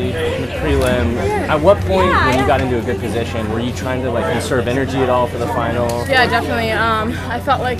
in the prelim. At what point, when you got into a good position, were you trying to like conserve energy at all for the final? Yeah, definitely. Um, I felt like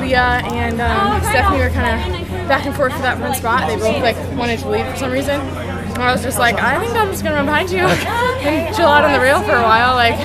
Leah and um, Stephanie were kind of back and forth for that front spot. They both like wanted to leave for some reason. And I was just like, I think I'm just gonna run behind you and chill out on the rail for a while. Like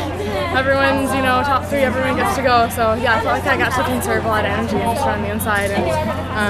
everyone's, you know, top three, everyone gets to go. So yeah, I felt like I got to conserve a lot of energy and just run the inside and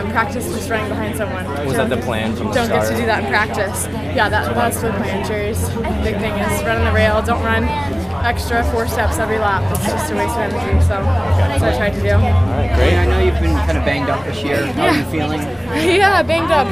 um, practice just running behind someone. Was that the plan from the Don't start? get to do that in practice. Yeah, that, that's the plan. Jerry's big thing is run on the rail. Don't run extra four steps every lap. It's just a waste of energy. So that's what I tried to do. All right, great. I know you've been kind of banged up this year. How are you feeling? Yeah, banged up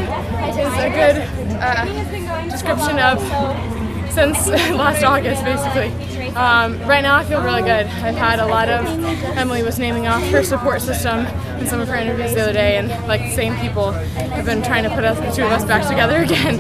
is a good uh, description of since last August, basically. Um, right now, I feel really good. I've had a lot of. Emily was naming off her support system in some of her interviews the other day, and like the same people have been trying to put us, the two of us back together again.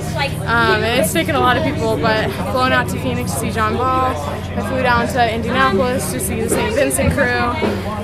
Um, it's taken a lot of people, but flown out to Phoenix to see John Ball. I flew down to Indianapolis to see the St. Vincent crew.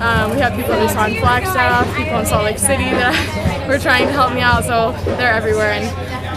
Um, we have people just on Flagstaff, people in Salt Lake City that were trying to help me out, so they're everywhere. And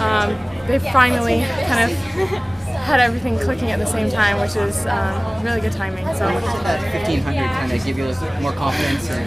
um, they finally kind of had everything clicking at the same time, which is um, really good timing. So, Did that 1500 kind of give you more confidence? Or?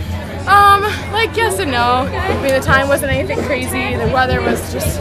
um, like yes and no. I mean, the time wasn't anything crazy. The weather was just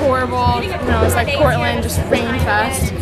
horrible. You know, it was like Portland, just rain fest.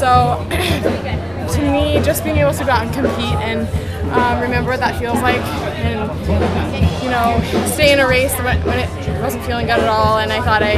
So, me, just being able to go out and compete and um, remember what that feels like, and you know, stay in a race when, when it wasn't feeling good at all, and I thought I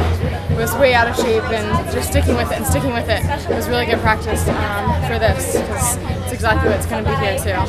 was way out of shape, and just sticking with it and sticking with it was really good practice um, for this because it's exactly what's going to be here too. How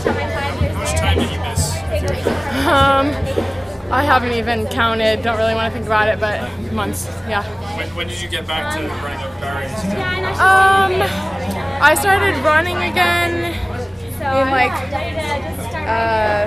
much time did you miss? Um, I haven't even counted. Don't really want to think about it, but months. Yeah. When, when did you get back to running up barriers? Um, I started running again in like uh,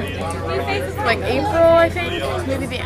like April, I think, maybe the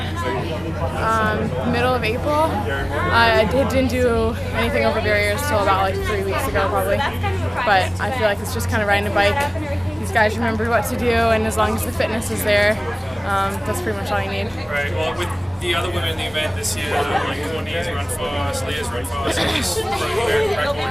um, middle of April. I did, didn't do anything over barriers till about like three weeks ago, probably. But I feel like it's just kind of riding a bike. These guys remember what to do, and as long as the fitness is there, um, that's pretty much all you need. Right. Well, with the other women in the event this year, like Courtney's run fast, Leah's run fast,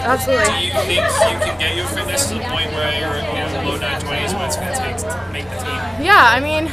Absolutely. Do you think you can get your fitness to the point where you're in the low 920s, what it's going to take to make the team? Yeah, I mean,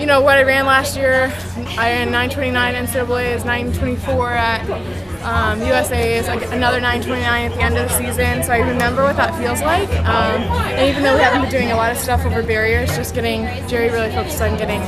you know what I ran last year. I ran 929 NCAA's, 924 at um, Is like another 929 at the end of the season. So I remember what that feels like. Um, and even though we haven't been doing a lot of stuff over barriers, just getting Jerry really focused on getting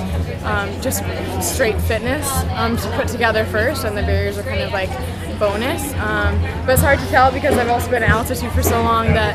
um, just straight fitness um, to put together first, and the barriers are kind of like bonus. Um, but it's hard to tell because I've also been at altitude for so long that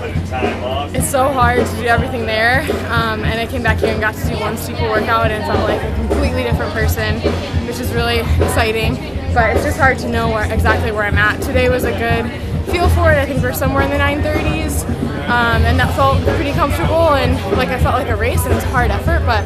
it's so hard to do everything there. Um, and I came back here and got to do one steeple workout and felt like a completely different person, which is really exciting. But it's just hard to know where exactly where I'm at. Today was a good feel for it. I think we're somewhere in the 930s, um, and that felt pretty comfortable. And like I felt like a race, and it was hard effort, but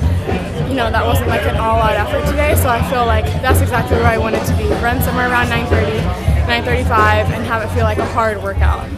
you know that wasn't like an all-out effort today. So I feel like that's exactly where I wanted to be. Run somewhere around 930, 935, and have it feel like a hard workout.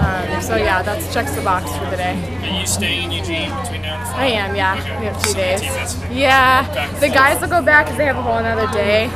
Um, so yeah, that checks the box for the day. Are you staying in Eugene between now and the I am, yeah. Okay. We have two So days. Yeah, the guys will go back because they have a whole another day,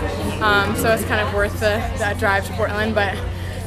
um, so it's kind of worth the that drive to Portland. But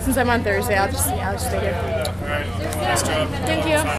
since I'm on Thursday, I'll just yeah, I'll just stay here. All right. Nice job. Thank you.